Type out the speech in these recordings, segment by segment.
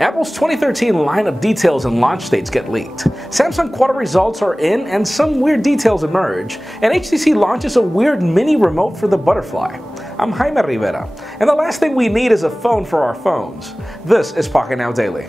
Apple's 2013 lineup details and launch dates get leaked. Samsung quarter results are in and some weird details emerge, and HTC launches a weird mini remote for the Butterfly. I'm Jaime Rivera, and the last thing we need is a phone for our phones. This is Pocketnow Daily.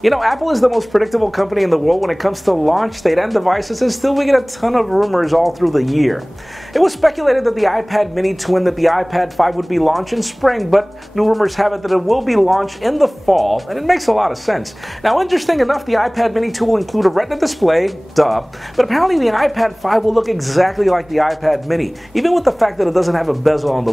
You know, Apple is the most predictable company in the world when it comes to launch date and devices, and still we get a ton of rumors all through the year. It was speculated that the iPad mini twin that the iPad 5 would be launched in spring, but new rumors have it that it will be launched in the fall, and it makes a lot of sense. Now, interesting enough, the iPad mini 2 will include a Retina display, duh, but apparently the iPad 5 will look exactly like the iPad mini, even with the fact that it doesn't have a bezel on the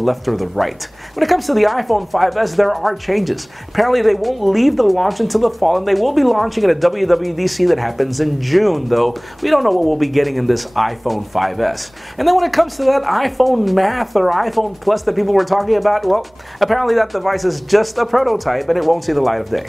left or the right. When it comes to the iPhone 5s, there are changes. Apparently, they won't leave the launch until the fall, and they will be launching at a WWDC that happens in June, though we don't know what we'll be getting in this iPhone 5S. And then when it comes to that iPhone Math or iPhone Plus that people were talking about, well, apparently that device is just a prototype and it won't see the light of day.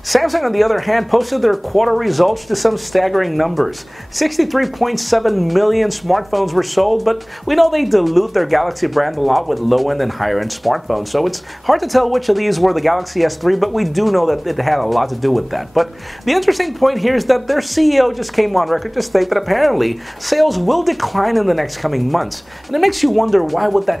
Samsung, on the other hand, posted their quarter results to some staggering numbers. 63.7 million smartphones were sold, but we know they dilute their Galaxy brand a lot with low-end and higher-end smartphones, so it's hard to tell which of these were the Galaxy S3, but we do know that it had a lot to do with that. But the interesting point here is that their CEO just came on record to state that apparently sales will decline in the next coming months, and it makes you wonder why would that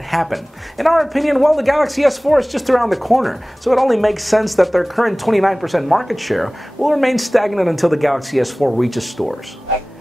happen. In our opinion, well, the Galaxy S4 is just around the corner, so it only makes sense that their current 29% market share will remain stagnant until the Galaxy S4 reaches stores.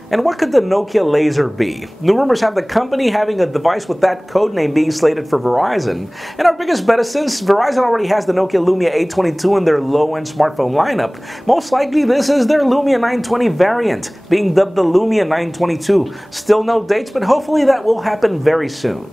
And what could the Nokia Laser be? New rumors have the company having a device with that code name being slated for Verizon. And our biggest bet is since Verizon already has the Nokia Lumia 822 in their low-end smartphone lineup, most likely this is their Lumia 920 variant, being dubbed the Lumia 922. Still no dates, but hopefully that will happen very soon.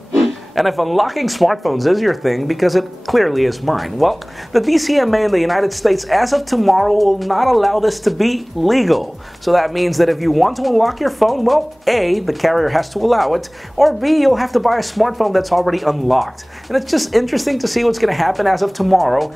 And if unlocking smartphones is your thing, because it clearly is mine, well, the DCMA in the United States as of tomorrow will not allow this to be legal. So that means that if you want to unlock your phone, well, A, the carrier has to allow it, or B, you'll have to buy a smartphone that's already unlocked. And it's just interesting to see what's going to happen as of tomorrow.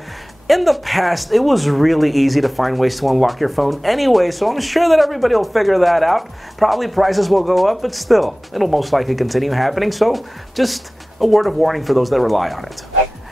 In the past, it was really easy to find ways to unlock your phone anyway, so I'm sure that everybody will figure that out. Probably prices will go up, but still, it'll most likely continue happening, so just a word of warning for those that rely on it.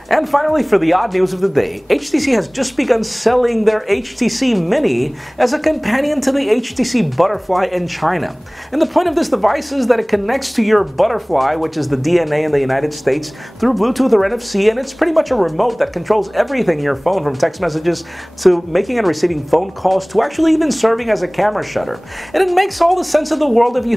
And finally, for the odd news of the day, HTC has just begun selling their HTC Mini as a companion to the HTC Butterfly in China. And the point of this device is that it connects to your Butterfly, which is the DNA in the United States, through Bluetooth or NFC, and it's pretty much a remote that controls everything in your phone from text messages to making and receiving phone calls to actually even serving as a camera shutter. And it makes all the sense of the world if you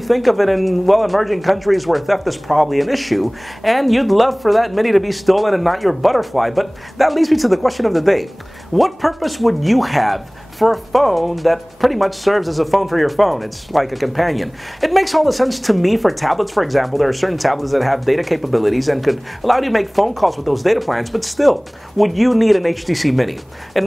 think of it in, well, emerging countries where theft is probably an issue, and you'd love for that Mini to be stolen and not your butterfly. But that leads me to the question of the day. What purpose would you have for a phone that pretty much serves as a phone for your phone. It's like a companion. It makes all the sense to me for tablets, for example. There are certain tablets that have data capabilities and could allow you to make phone calls with those data plans, but still, would you need an HTC Mini? In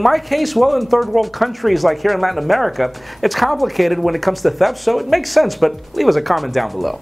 my case, well, in third world countries like here in Latin America, it's complicated when it comes to theft, so it makes sense, but leave us a comment down below.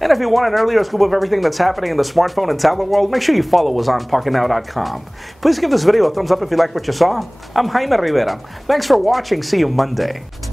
And if you want an earlier scoop of everything that's happening in the smartphone and tablet world, make sure you follow us on PocketNow.com. Please give this video a thumbs up if you like what you saw. I'm Jaime Rivera. Thanks for watching. See you Monday.